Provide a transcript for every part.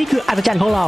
นี่คืออัศจรรย์ของเรา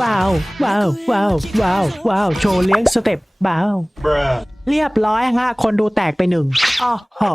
ว้าว ว้าว ว้าว ว้าว ว้าว โชว์เลี้ยงสเต็ปบ้าว เรียบร้อยฮะ คนดูแตกไปหนึ่งอ้อหอ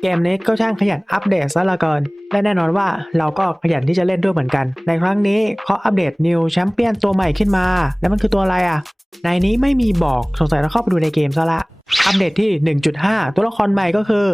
เกมนี้ก็ช่างขยันอัปเดตซะละเกิน และแน่นอนว่าเราก็ขยันที่จะเล่นด้วยเหมือนกัน ในครั้งนี้เขาอัปเดตนิวแชมเปี้ยนตัวใหม่ขึ้นมา แล้วมันคือตัวอะไรอะ ในนี้ไม่มีบอกสงสัยเราเข้าไปดูในเกมซะละ อัปเดตที่ 1.5 ตัวละครใหม่ก็คือ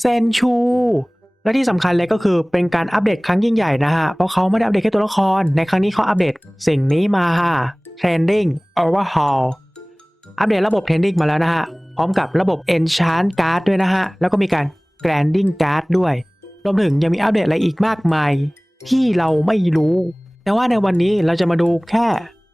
เซนชู และที่สำคัญเลยก็คือเป็นการอัปเดตครั้งยิ่งใหญ่นะฮะ เพราะเขาไม่ได้อัปเดตแค่ตัวละคร ในครั้งนี้เขาอัปเดตสิ่งนี้มาฮะ Trending Overhaul อัปเดตระบบ Trending มาแล้วนะฮะ พร้อมกับระบบ Enchant Card ด้วยนะฮะ แล้วก็มีการ Granding Card ด้วย รวมถึงยังมีอัปเดตอะไรอีกมากมาย ที่เราไม่รู้ แต่ว่าในวันนี้เราจะมาดูแค่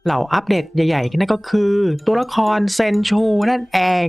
เหล่าอัปเดตใหญ่ๆนั่นก็คือตัวละครเซนชูนั่นเอง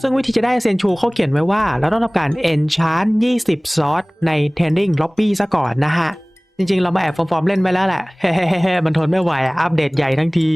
ซึ่งวิธีจะได้เซนชูเขาเขียนไว้ว่า เราต้องทำการ enchant 20ซอสใน trending lobby ซะก่อนนะฮะ จริงๆ เรามาแอบฟอร์มๆเล่นไปแล้วแหละเฮ้ๆมันทนไม่ไหวอะอัปเดตใหญ่ทั้งที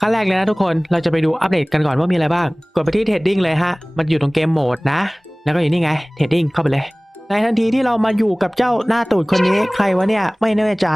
ขั้นแรกเลยนะทุกคนเราจะไปดูอัปเดตกันก่อนว่ามีอะไรบ้าง กดไปที่ trading เลยฮะ มันอยู่ตรงเกมโหมดนะ แล้วก็อยู่นี่ไง trading เข้าไปเลย ในทันทีที่เรามาอยู่กับเจ้าหน้าตูดคนนี้ใครวะเนี่ยไม่แน่ใจ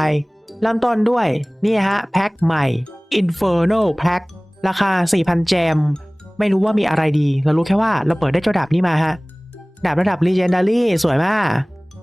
เริ่มต้นด้วยนี่ฮะแพ็คใหม่ Inferno Pack ราคา 4,000 แจม ไม่รู้ว่ามีอะไรดี เรารู้แค่ว่าเราเปิดได้เจ้าดาบนี้มาฮะ ดาบระดับ Legendary สวยมาก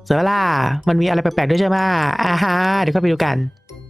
สวยเวล่ะมันมีอะไรแปลกๆด้วยใช่ไหมอ่าฮะ เดี๋ยวเข้าไปดูกัน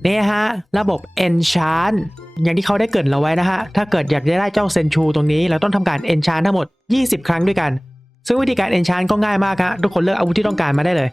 เนี่ยฮะ ระบบ Enchant อย่างที่เขาได้เกิดเราไว้นะฮะ ถ้าเกิดอยากได้เจ้าเซนชูตรงนี้เราต้องทำการ Enchant ทั้งหมด 20 ครั้งด้วยกัน ซึ่งวิธีการ Enchant ก็ง่ายมากฮะทุกคนเลือกอาวุธที่ต้องการมาได้เลย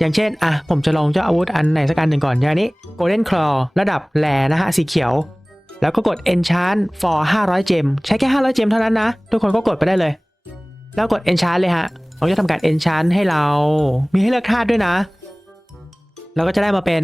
อย่างเช่น อะ ผมจะลองเจ้าอาวุธอันไหนสักอันหนึ่งก่อนอย่างนี้ Golden Claw ระดับแลนะฮะ สีเขียว แล้วก็กด Enchant for 500เจมใช้แค่ 500เจมเท่านั้นนะ ทุกคนก็กดไปได้เลย แล้วกด Enchant เลยฮะเขาจะทำการ Enchant ให้เรา มีให้เลือกธาตุด้วยนะแล้วก็จะได้มาเป็น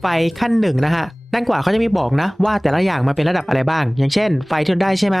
ไฟขั้นหนึ่งนะฮะด้านขวาเขาจะมีบอกนะว่าแต่ละอย่างมันเป็นระดับอะไรบ้าง อย่างเช่น ไฟที่ได้ใช่ไหม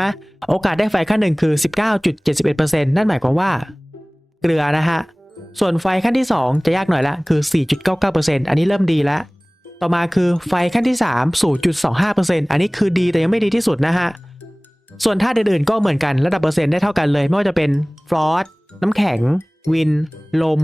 โอกาสได้ไฟขั้นหนึ่งคือ 19.71%นั่นหมายความว่า เกลือนะฮะ ส่วนไฟขั้นที่ 2 จะยากหน่อยละคือ 4.99%อันนี้เริ่มดีแล้ว ต่อมาคือไฟขั้นที่ 3 0.25%อันนี้คือดีแต่ยังไม่ดีที่สุดนะฮะ ส่วนท่าตุอื่นๆก็เหมือนกันระดับเปอร์เซ็นต์ได้เท่ากันเลย ไม่ว่าจะเป็นฟลอสน้ำแข็ง วิน ลม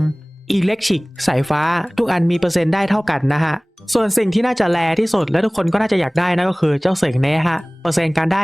อิเล็กทริก สายฟ้า ทุกอันมีเปอร์เซ็นต์ได้เท่ากันนะฮะ ส่วนสิ่งที่น่าจะแลที่สุดและทุกคนก็น่าจะอยากได้นั่นก็คือเจ้าเสกเนะฮะ เปอร์เซ็นต์การได้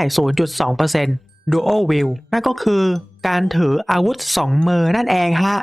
0.2% Dual Wield นั่นก็คือการถืออาวุธ 2 มือนั่นเองฮะ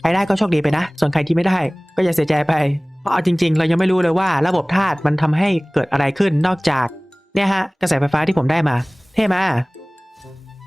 ใครได้ก็โชคดีไปนะ ส่วนใครที่ไม่ได้ก็อย่าเสียใจไป เพราะเอาจริง ๆ เรายังไม่รู้เลยว่าระบบธาตุมันทำให้เกิดอะไรขึ้นนอกจากเนี่ยฮะกระแสไฟฟ้าที่ผมได้มา เท่มา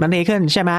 มันดีขึ้นใช่ไหม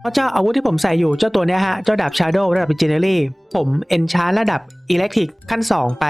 เพราะเจ้าอาวุธที่ผมใส่อยู่เจ้าตัวเนี้ยฮะ เจ้าดาบ Shadow ระดับ Legendary ผมเอนชานระดับ Electric ขั้น 2 ไป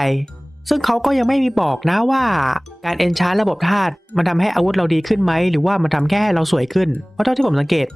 ซึ่งเขาก็ยังไม่มีบอกนะว่า การเอนชานระบบธาตุมันทำให้อาวุธเราดีขึ้นไหม หรือว่ามันทำแค่เราสวยขึ้น เพราะเท่าที่ผมสังเกต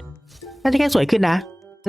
น่าจะแค่สวยขึ้นนะ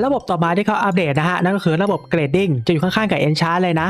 ระบบต่อมาที่เขาอัปเดตนะฮะนั่นก็คือระบบเกรดดิ้งจะอยู่ข้างๆกับเอนชานเลยนะ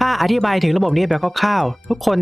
ถ้าอธิบายถึงระบบนี้แบบคร่าวๆทุกคน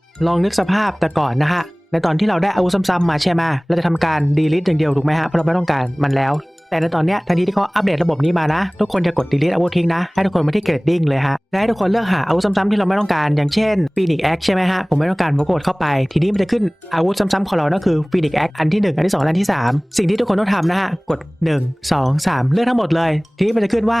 ลองนึกสภาพแต่ก่อนนะฮะในตอนที่เราได้อาวุธซ้ำๆมาใช่ไหมเราจะทำการดีลิทอย่างเดียวถูกไหมฮะเพราะเราไม่ต้องการมันแล้ว แต่ในตอนนี้ทันทีที่เขาอัปเดตระบบนี้มานะ ทุกคนจะกดดีลิทอาวุธทิ้งนะ ให้ทุกคนมาที่เกรดดิ้งเลยฮะและให้ทุกคนเลือกหาอาวุธซ้ำๆที่เราไม่ต้องการ อย่างเช่นฟีนิกแอคใช่ไหมฮะ ผมไม่ต้องการผมกดเข้าไป ทีนี้มันจะขึ้นอาวุธซ้ำๆของเรานั่นคือฟีนิกแอคอันที่หนึ่งอันที่สองอันที่สามสิ่งที่ทุกคนต้องทำนะฮะ กด 1 2 3 เลือกทั้งหมดเลย ทีนี้มันจะขึ้นว่า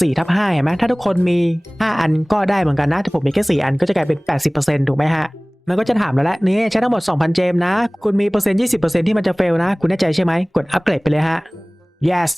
4ทับ5เห็นไหมถ้าทุกคนมี 5 อันก็ได้เหมือนกันนะแต่ผมมีแค่4อันก็จะกลายเป็น 80%ถูกไหมฮะมันก็จะถามแล้วแหละนี่ใช้ทั้งหมด 2,000 เจมนะ คุณมีเปอร์เซ็นต์20%ที่มันจะเฟลนะ คุณแน่ใจใช่ไหม กดอัปเกรดไปเลยฮะ yes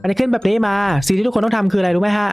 อันนี้ขึ้นแบบนี้มา สิ่งที่ทุกคนต้องทำคืออะไรรู้ไหมฮะ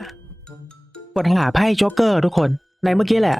กดหาไพ่โจ๊กเกอร์ทุกคน ในเมื่อกี้แหละ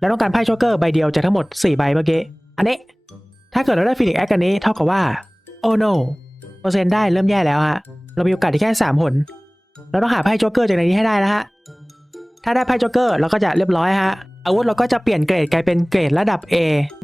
แล้วต้องการไพ่โจ๊กเกอร์ใบเดียวจากทั้งหมด 4 ใบเมื่อกี้ อันนี้ ถ้าเกิดเราได้ฟินิกแอคอันนี้เท่ากับว่า โอ้ no เปอร์เซ็นต์ได้เริ่มแย่แล้วฮะ เรามีโอกาสที่แค่3หน เราต้องหาไพ่โจ๊กเกอร์จากในนี้ให้ได้นะฮะ ถ้าได้ไพ่โจ๊กเกอร์เราก็จะเรียบร้อยฮะ อาวุธเราก็จะเปลี่ยนเกรดกลายเป็นเกรดระดับ A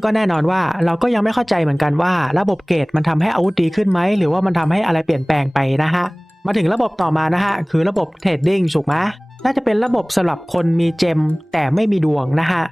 ก็แน่นอนว่าเราก็ยังไม่เข้าใจเหมือนกันว่า ระบบเกรดมันทำให้อาวุธดีขึ้นไหมหรือว่ามันทำให้อะไรเปลี่ยนแปลงไปนะฮะมาถึงระบบต่อมานะฮะคือระบบเทรดดิ้งถูกไหมน่าจะเป็นระบบสำหรับคนมีเจม แต่ไม่มีดวงนะฮะ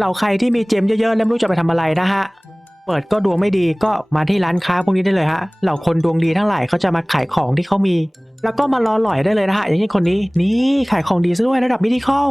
เราใครที่มีเจมเยอะๆแล้วไม่รู้จะไปทำอะไรนะฮะเปิดก็ดวงไม่ดีก็มาที่ร้านค้าพวกนี้ได้เลยฮะเหล่าคนดวงดีทั้งหลายเขาจะมาขายของที่เขามี แล้วก็มารอหล่อยได้เลยนะฮะอย่างเช่นคนนี้นี่ขายของดีซะด้วยระดับมิดิคอล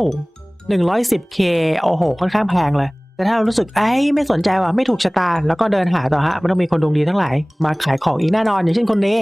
110k โอ้โห ค่อนข้างแพงเลย แต่ถ้าเรารู้สึกไอ้ไม่สนใจว่ะไม่ถูกชะตา แล้วก็เดินหาต่อฮะ มันต้องมีคนดวงดีทั้งหลาย มาขายของอีกแน่นอน อย่างเช่นคนนี้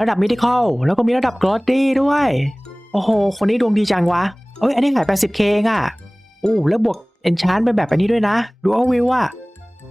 ระดับมิดิคอลแล้วก็มีระดับกรอดดี้ด้วย โอ้โห คนนี้ดวงดีจังวะเอ้ย อันนี้ขาย 80k เองอะอู้แล้วบวกเอนชานเป็นแบบอันนี้ด้วยนะดูเอาวิวอะ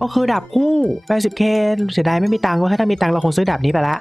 ก็คือดาบคู่ 80k เสียดายไม่มีตังค์ว่าถ้ามีตังค์เราคงซื้อดาบนี้ไปละ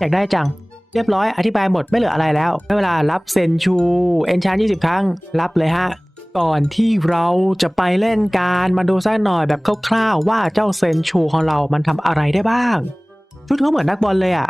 อยากได้จัง เรียบร้อย อธิบายหมดไม่เหลืออะไรแล้วได้เวลารับเซนชู เอนชาน20 ครั้ง รับเลยฮะ ก่อนที่เราจะไปเล่นการมาดูสักหน่อยแบบคร่าวๆว่าเจ้าเซนชูของเรามันทำอะไรได้บ้าง ชุดเขาเหมือนนักบอลเลยอะ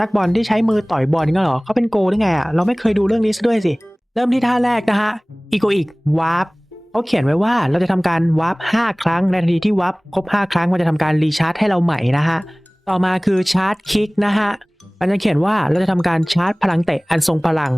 นักบอลที่ใช้มือต่อยบอลงั้นเหรอเขาเป็นโกได้ไงอะเราไม่เคยดูเรื่องนี้ซะด้วยสิ เริ่มที่ท่าแรกนะฮะอีโกอีกวาร์ปเขาเขียนไว้ว่าเราจะทำการวาร์ป5ครั้งในทันทีที่วาร์ปครบ 5 ครั้งมันจะทำการรีชาร์จให้เราใหม่นะฮะต่อมาคือชาร์จคิกนะฮะมันจะเขียนว่าเราจะทำการชาร์จพลังเตะอันทรงพลัง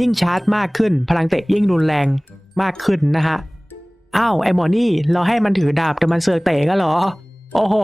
ยิ่งชาร์จมากขึ้นพลังเตะยิ่งรุนแรง มากขึ้นนะฮะ อ้าวไอหมอนี่เราให้มันถือดาบแต่มันเสือกเตะกันเหรอ โอ้โห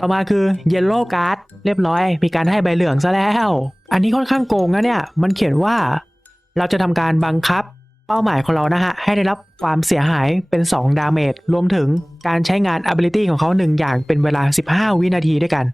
ต่อมาคือเยลโล่การ์ดเรียบร้อย มีการให้ใบเหลืองซะแล้ว อันนี้ค่อนข้างโกงนะเนี่ย มันเขียนว่า เราจะทำการบังคับเป้าหมายของเรานะฮะ ให้ได้รับความเสียหายเป็น 2 ดาเมจรวมถึงการใช้งาน ability ของเขาหนึ่งอย่างเป็นเวลา 15 วินาทีด้วยกัน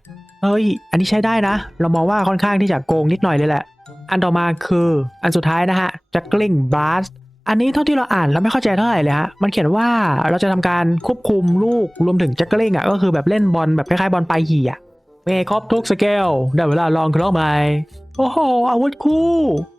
เฮ้ย อันนี้ใช้ได้นะ เรามองว่าค่อนข้างที่จะโกงนิดหน่อยเลยแหละ อันต่อมาคือ อันสุดท้ายนะฮะ juggling blast อันนี้เท่าที่เราอ่านเราไม่เข้าใจเท่าไหร่เลยฮะ มันเขียนว่าเราจะทำการควบคุมลูกรวมถึง juggling อะก็คือแบบเล่นบอลแบบคล้ายๆบอลปลายหี่อะเมครบทุกสเกลได้เวลาลองคล้องใหม่โอ้โห อาวุธคู่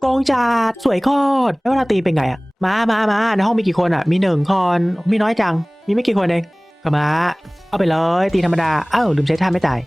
กองจัดสวยคตรแล้วเวลาตีเป็นไงอะ มามามาในห้องมีกี่คนอะ มีหนึ่งคน มีน้อยจัง มีไม่กี่คนเองก็มา เอาไปเลย ตีธรรมดา เอ้าลืมใช้ท่าไม่จ่าย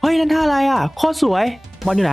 เฮ้ย นั่นท่าอะไรอะ โคตรสวย บอลอยู่ไหน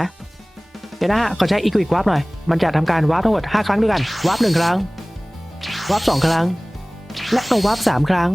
เดี๋ยวนะฮะขอใช้อีกวิกวาร์ปหน่อย มันจะทำการวาร์ปทั้งหมด 5 ครั้งด้วยกัน วาร์ปหนึ่งครั้ง วาร์ปสองครั้ง และต้องวาร์ปสามครั้ง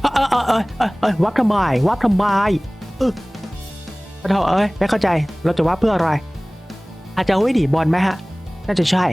เออเออเออเออเออวาร์ปทำไม วาร์ปทำไมเออเถอะเอ้ยไม่เข้าใจ เราจะวาร์ปเพื่ออะไร อาจจะเอาไว้ดีบอลไหมฮะ น่าจะใช่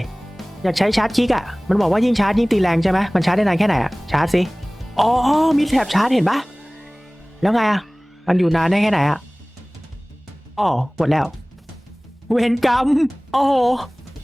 อยากใช้ชาร์จคิกอะ มันบอกว่ายิ่งชาร์จยิ่งตีแรงใช่ไหมมันชาร์จได้นานแค่ไหนอะ ชาร์จสิ อ๋อ มีแถบชาร์จเห็นปะแล้วไงอะ มันอยู่นานได้แค่ไหนอะ อ๋อ หมดแล้ว เวรกรรมโอ้โห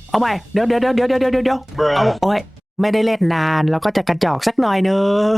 เอาใหม่เดี๋ยวเดี๋ยวเดี๋ยวเดี๋ยวเดี๋ยวเดี๋ยวเอาโอ้ยไม่ได้เล่นนานแล้วก็จะกระจอกสักหน่อยนึง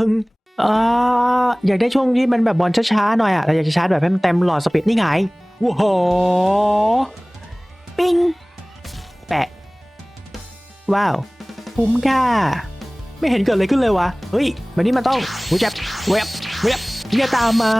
เอออยากได้ช่วงที่มันแบบบอลช้าๆหน่อยอะเราอยากจะชาร์จแบบให้มันเต็มหลอดสปีดนี่ไงว้าวปิ้งแปะ ว้าวคุ้มค่า ไม่เห็นเกิดอะไรขึ้นเลยวะเฮ้ยวันนี้มันต้องหูจับเว็บเว็บอย่าตามมา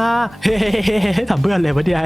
เฮ้ทำเพื่อนเลยวะเนี่ย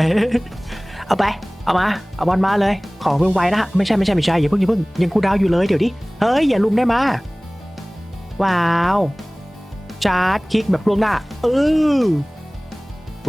เอาไป เอามา เอาบอลมาเลย ของเพิ่งไวนะฮะไม่ใช่ไม่ใช่ไม่ใช่อย่าเพิ่งอย่าเพิ่งยังคูลดาวอยู่เลยเดี๋ยวดิ เฮ้ย อย่าลุมได้มา ว้าว ชาร์จคลิกแบบล่วงหน้า เออ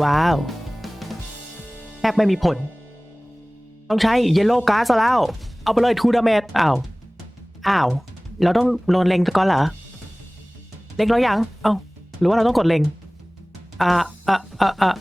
ว้าว แทบไม่มีผล ต้องใช้เยลโล่การ์ดซะแล้ว เอาไปเลยทูดาเมจอ้าว อ้าว เราต้องโดนเล็งตะกอนเหรอ เล็งเรายังเอ้า หรือว่าเราต้องกดเล็ง อ่าอ่าอ่าอ่า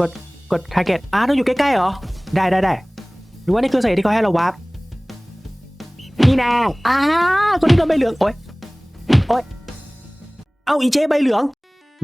กด กด target อ่าต้องอยู่ใกล้ๆเหรอ ได้ได้ได้หรือว่านี่คือสาเหตุที่เขาให้เราวาร์ปนี่แน่อ่าคนที่โดนใบเหลืองโอ๊ยโอ๊ยเอาอีเจใบเหลือง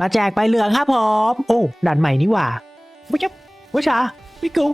มาแจกใบเหลืองครับผมโอ้ด่านใหม่นี่ว่าวิจับวิชาวิกู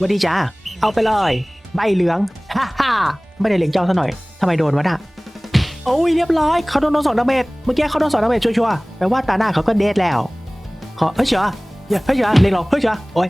วัสดีจ้าเอาไปเลยใบเหลืองฮ่าฮ่าไม่ได้เหลืองเจ้าซะหน่อยทำไมโดนวะน่ะโอ้ยเรียบร้อยเขาโดนโดนสองดาเมจเมื่อกี้เขาโดนสองดาเมจชัวร์ๆแปลว่าตาหน้าเขาก็เดทแล้วขอเฮ้ยเฉยอย่าเฮ้ยเฉยเล็งเราเฮ้ยเฉยโอ้ย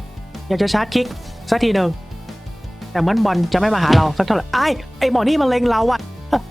อยากจะชาร์จคิก สักทีหนึ่งแต่เหมันบอลจะไม่มาหาเราสักเท่าไหร่ไอ้ายไอ้หมอนี่มันเล็งเราอะ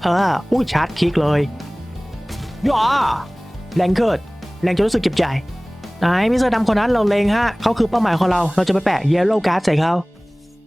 เฮ้ออุ้ยชาร์จคิกเลยย่าแรงเกิดแรงจนรู้สึกเจ็บใจไหนมิสเตอร์ดำคนนั้นเราเล็งฮะเขาคือเป้าหมายของเราเราจะไปแปะเยลโล่การ์ดใส่เขา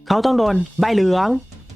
เขาต้องโดนใบเหลือง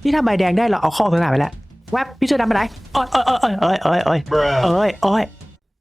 ที่ถ้าใบแดงได้เราเอาข้อสนามไปแล้วแวบพี่เสื้อดำไปไหนโอ้ยโอ้ยโอ้ยโอ้ยโอ้ยโอ้ย Bruh. เอ้ยโอ้ย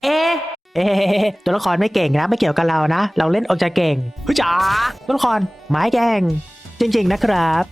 เอ๊ะเอ๊ะตัวละครไม่เก่งนะไม่เกี่ยวกับเรานะ เราเล่นออกจะเก่งพี่จ๋าตัวละครไม้แกง จริงๆนะครับ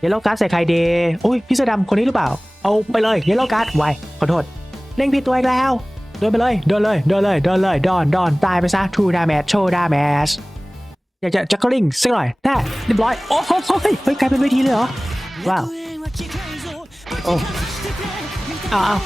เยลโล่การ์ดใส่ใครเดย์โอ้ยพี่เสื้อดำคนนี้หรือเปล่า เอาไปเลยเยลโล่การ์ดไว้ขอโทษเล่งผิดตัวอีกแล้วเดินไปเลยเดินเลยเดินเลยเดินเลยดอนดอนตายไปซะทูดาแมชโชดาแมชอยากจะจักรลิงสักหน่อยแน่เรียบร้อยโอ้โหเฮ้ยเฮ้ยกลายเป็นเวทีเลยเหรอว้าวโอ้เอาเอา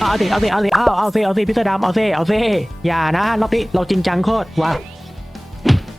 เอาสิเอาสิเอาสิเอาเอาสิเอาสิพี่เสื้อดเอาสิเอาสิอย่านะรอบนี้เราจริงจังโคตรว้าว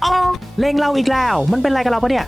อ๋อเล็งเราอีกแล้ว มันเป็นอะไรกับเราปะเนี่ย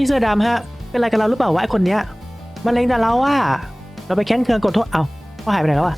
พี่เสื้อดำฮะ เป็นอะไรกับเราหรือเปล่าวะไอคนเนี้ยมันเล็งแต่เราว่า เราไปแค้นเคืองกดโทษ เอาเขาหายไปไหนแล้วอะ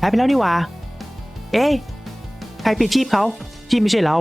หายไปแล้วนี่หว่า เอ๊ะใครปิดชีพเขาชีพไม่ใช่เรา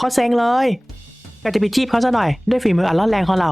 ขอเซ็งเลยก็จะปิดชีพเขาซะหน่อยด้วยฝีมืออันร้อนแรงของเรา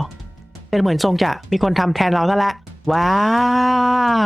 เป็นเหมือนทรงจะมีคนทำแทนเราซะละว้า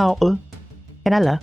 วเออแค่นั้นเหรอ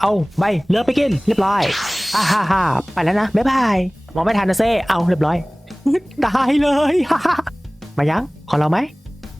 เอาใบเลือกไปกินเรียบร้อยฮ่าฮ่าฮ่าไปแล้วนะบ๊ายบายมองไม่ทันนะเซ่เอาเรียบร้อยตายเลยฮ่าฮ่ามายังขอเราไหม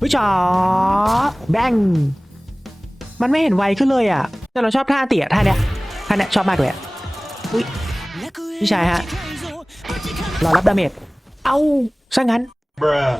วิจาแบงมันไม่เห็นไวขึ้นเลยอะ แต่เราชอบท่าเตี่ยท่าเนี้ยท่าเนี้ยชอบมากเลยอะอุ้ยพี่ชายฮะรอรับดาเมจเอาซะงั้น Bruh.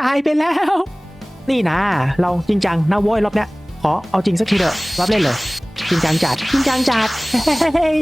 ตายไปแล้ว นี่นะ เราจริงจังนะโว้ยรอบเนี้ยขอเอาจริงสักทีเถอะรอบเล่นเลยจริงจังจัดจริงจังจัดเฮ้ย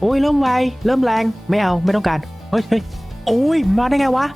โอ้ยเริ่มไวเริ่มแรงไม่เอาไม่ต้องการเฮ้ยเฮ้ยโอ้ยมาได้ไงวะ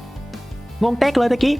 งงเต็กเลยตะกี้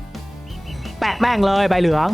แปะแม่งเลยใบเหลือง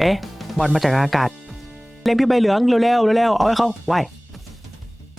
เอ๊ะบอลมาจากอากาศ เล่นพี่ใบเหลืองเร็วๆเร็วๆเอาให้เขาไว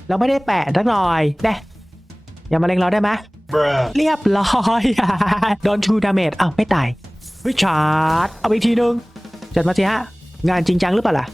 เราไม่ได้แปะสักหน่อยเด้อย่ามาเล็งเราได้ไหม Bruh. เรียบร้อยโดนทูดาเมจอ้าวไม่ตายวิชาร์ดเอาไปอีกทีนึงจัดมาสิฮะงานจริงจังหรือเปล่าล่ะ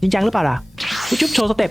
จริงจังหรือเปล่าล่ะอุ๊ยจุ๊บโชว์สเต็ป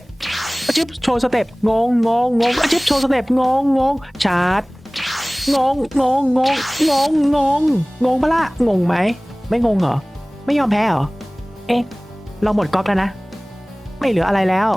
อะจุ๊บโชว์สเต็ปงงงงงงอะจุ๊บโชว์สเต็ปงงงงชาร์ดงงงงงงงงงงงงปะล่ะงงไหม ไม่งงเหรอ ไม่ยอมแพ้เหรอ เอ๊ะ เราหมดก๊อกแล้วนะ ไม่เหลืออะไรแล้ว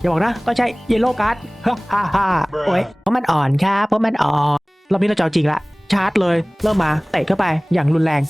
อย่าบอกนะ ต้องใช้เยลโล่การ์ดฮ่าฮ่าฮ่าโอ้ยเพราะมันอ่อนครับเพราะมันอ่อนรอบนี้เราจะเอาจริงละ ชาร์จเลย เริ่มมา เตะเข้าไปอย่างรุนแรง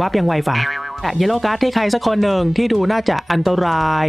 วับยังไวฝ่าแต่เยลโล่การ์ดที่ใครสักคนหนึ่งที่ดูน่าจะอันตราย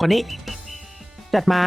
คนนี้ จัดมา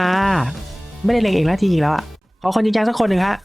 ไม่ได้เล็งเองแล้วทีแล้วอะขอคนจริงจังสักคนหนึ่งฮะ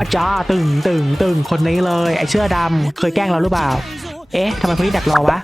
อาจารย์ตึงตึงตึงคนนี้เลย ไอเสื้อดำเคยแกล้งเราหรือเปล่า เอ๊ะทำไมคนนี้ดักรอวะ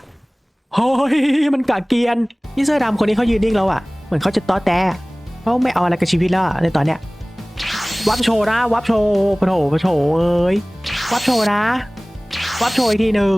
เฮ้ยมันกาเกียนนี่เสื้อดำคนนี้เขายืนนิ่งแล้วอะเหมือนเขาจะต้อแต่เขาไม่เอาอะไรกับชีวิตแล้วในตอนเนี้ยวับโชว์นะวับโชว์ปะโถปะโถเอ้ยวับโชว์นะวับโชว์อีกทีหนึ่ง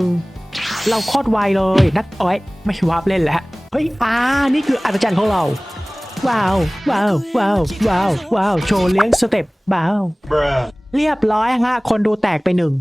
เราโคตรไวเลยนักอาไว้ไม่วับเล่นแล้วเฮ้ยอ่านี่คืออัศจรรย์ของเราว้าวว้าวว้าวว้าวว้าวโชว์เลี้ยงสเต็ปบ้าว Bruh. เรียบร้อยฮะ คนดูแตกไปหนึ่ง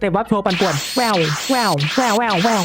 เต็ปวับโชว์ปันป่วนแววแววแววแววแวว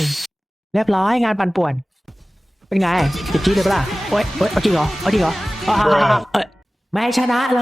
เรียบร้อยงานปันป่วน เป็นไงจิบจี้เลยปะล่ะโอ๊ยโอ๊ยเอาจริงเหรอเอาจริงเหรอเอ้ยไม่ชนะเล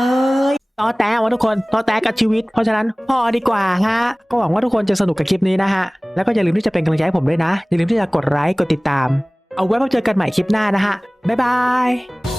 ยตอแต่วะทุกคนตอแต่กับชีวิต เพราะฉะนั้นพอดีกว่าฮะ ก็หวังว่าทุกคนจะสนุกกับคลิปนี้นะฮะ แล้วก็อย่าลืมที่จะเป็นกำลังใจให้ผมด้วยนะ อย่าลืมที่จะกดไลค์กดติดตาม เอาไว้พบเจอกันใหม่คลิปหน้านะฮะบ๊ายบาย